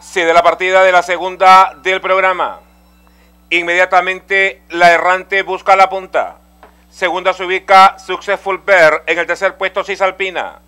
Se de la partida de la segunda del programa. Inmediatamente la errante busca la punta. Segunda se ubica Successful Bear. En el tercer puesto Cisalpina.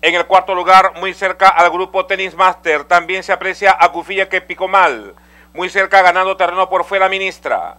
En el cuarto lugar, muy cerca al grupo Tennis Master. También se aprecia a Cufilla que picó mal. Muy cerca ganando terreno por fuera Ministra.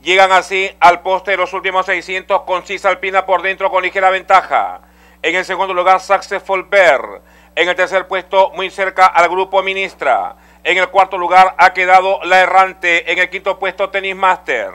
Llegan así al poste de los últimos 600 con Cisalpina por dentro con ligera ventaja. En el segundo lugar, Successful Bear. En el tercer puesto, muy cerca al grupo Ministra. En el cuarto lugar ha quedado La Errante. En el quinto puesto, Tennis Master.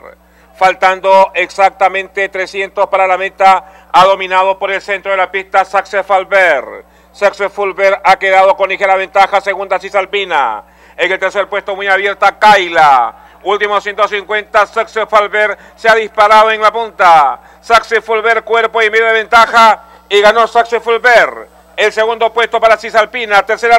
Faltando exactamente 300 para la meta, ha dominado por el centro de la pista Successful Bear. Successful Bear ha quedado con ligera ventaja, segunda Cisalpina. En el tercer puesto, muy abierta, Kaila. Último 150, Successful Bear se ha disparado en la punta. Successful Bear, cuerpo y medio de ventaja y ganó Successful Bear. El segundo puesto para Cisalpina. Tercera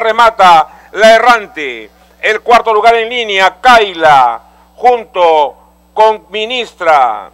remata La Errante. El cuarto lugar en línea, Kaila. Junto con Ministra.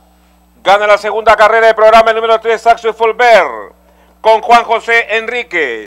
Gana la segunda carrera del programa el número 3, Successful Bear. Con Juan José Enrique.